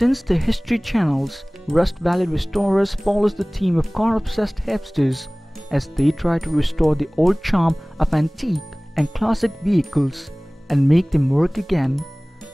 Since the History Channel's Rust Valley Restorers follows the team of car-obsessed hipsters as they try to restore the old charm of antique and classic vehicles and make them work again.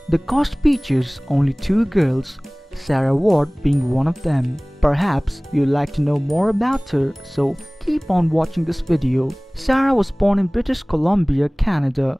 The cast features only two girls, Sarah Ward being one of them. Perhaps you'd like to know more about her, so keep on watching this video. Sarah was born in British Columbia, Canada.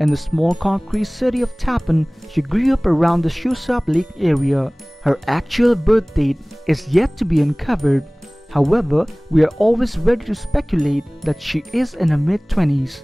In the small concrete city of Tappen, she grew up around the Shuswap Lake area. Her actual birth date is yet to be uncovered. However, we are always ready to speculate that she is in her mid-20s.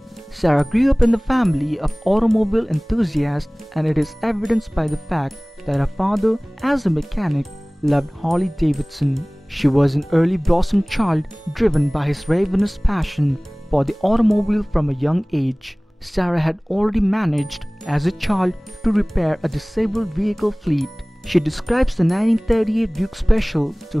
Sarah grew up in the family of automobile enthusiasts and it is evidenced by the fact that her father, as a mechanic, loved Harley Davidson. She was an early blossom child driven by his ravenous passion for the automobile from a young age. Sarah had already managed, as a child, to repair a disabled vehicle fleet. She describes the 1938 Buick Special, to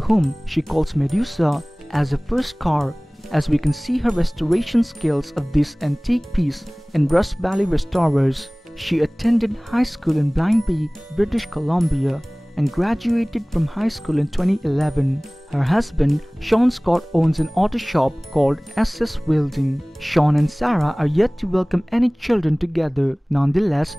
whom she calls Medusa, as her first car as we can see her restoration skills of this antique piece in Rust Valley Restorers. She attended high school in Blind Bay, British Columbia and graduated from high school in 2011. Her husband, Sean Scott owns an auto shop called SS Welding. Sean and Sarah are yet to welcome any children together. Nonetheless,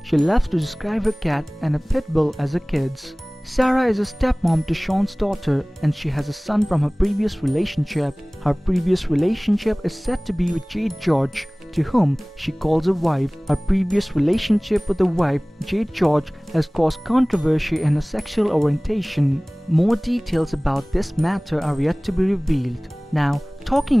she loves to describe her cat and a pit bull as her kids. Sarah is a stepmom to Sean's daughter and she has a son from her previous relationship. Her previous relationship is said to be with Jade George, to whom she calls a wife. Her previous relationship with the wife, Jade George, has caused controversy in her sexual orientation. More details about this matter are yet to be revealed. Now, talking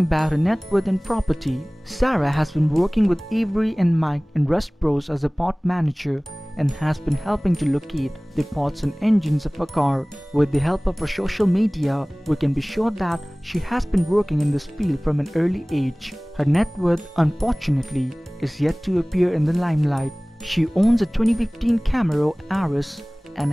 about her net worth and property, Sarah has been working with Avery and Mike in Rust Bros as a part manager and has been helping to locate the parts and engines of a car. With the help of her social media, we can be sure that she has been working in this field from an early age. Her net worth, unfortunately, is yet to appear in the limelight. She owns a 2015 Camaro RS and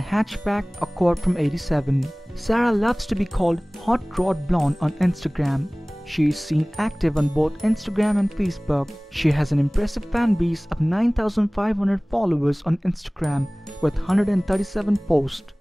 hatchback Accord from 87. Sarah loves to be called Hot Rod Blonde on Instagram she is seen active on both Instagram and Facebook. She has an impressive fan base of 9,500 followers on Instagram with 137 posts.